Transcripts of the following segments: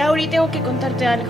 Yauri, tengo que contarte algo.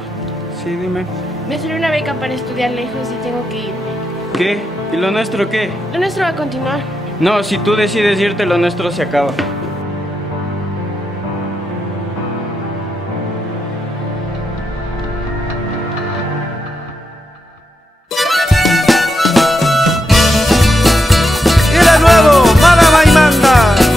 Sí, dime. Me salió una beca para estudiar lejos y tengo que irme. ¿Qué? ¿Y lo nuestro qué? Lo nuestro va a continuar. No, si tú decides irte, lo nuestro se acaba.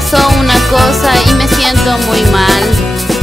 Pasó una cosa y me siento muy mal.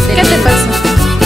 ¿Qué te pasó?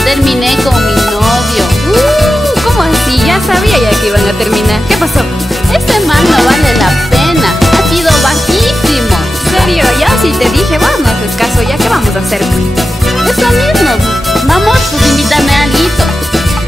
Terminé con mi novio. Uh, ¿Cómo así? Ya sabía ya que iban a terminar. ¿Qué pasó? Ese man no vale la pena. Ha sido bajísimo. ¿En serio? Ya si te dije, vamos, haces caso, ya qué vamos a hacer. Eso mismo. Vamos, pues invítame a algo.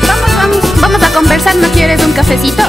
Vamos, vamos, vamos a conversar, ¿no quieres un cafecito?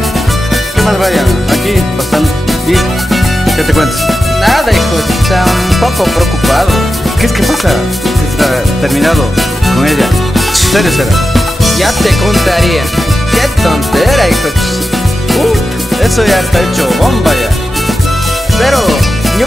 ¿Qué más vaya? Aquí, pasando. ¿Y qué te cuentas? Nada, hijo. Está un poco preocupado. ¿Qué es que pasa? Está terminado con ella. Serio será. Ya te contaría. Qué tontera, hijo. Uh, eso ya está hecho bomba ya. Pero,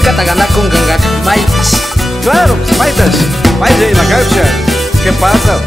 te gana con Gangak Maitas. Claro, pues maitas. Vaya en la caucha. ¿Qué pasa?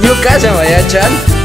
Ñuka se vaya a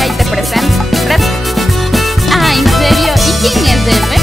ahí te presento. Res- Ah, ¿en serio? ¿Y quién es ve?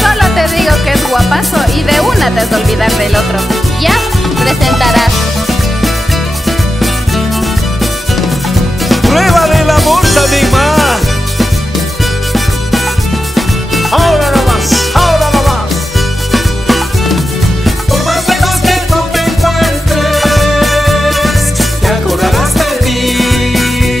Solo te digo que es guapazo y de una te has de olvidar del otro.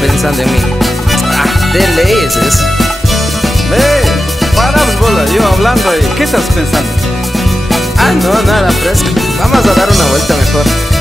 Pensando en mí? Ah, de leyes es. Ve, para pues, bola, yo hablando ahí. ¿Qué estás pensando? Ah, no, nada, fresco. Vamos a dar una vuelta mejor.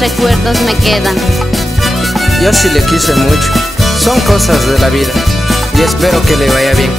Recuerdos me quedan. Yo sí le quise mucho. Son cosas de la vida. Y espero que le vaya bien.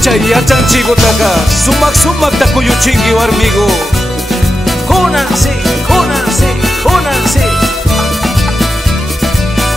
Chayachan chigotaka Sumak sumak takuyu chingi warmigo Jónanse, jónanse, jónanse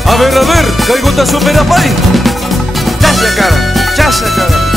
A ver, a ver, kaigota supera pai Chasha cara, chasha cara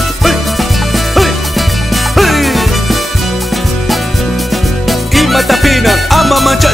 matapinak ang mamantsa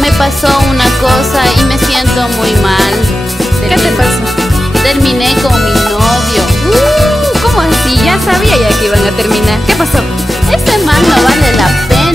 Me pasó una cosa y me siento muy mal. ¿Qué te Terminé- pasó? Terminé con mi novio. Uh, ¿Cómo así? Ya sabía ya que iban a terminar. ¿Qué pasó? Ese mal no vale la pena.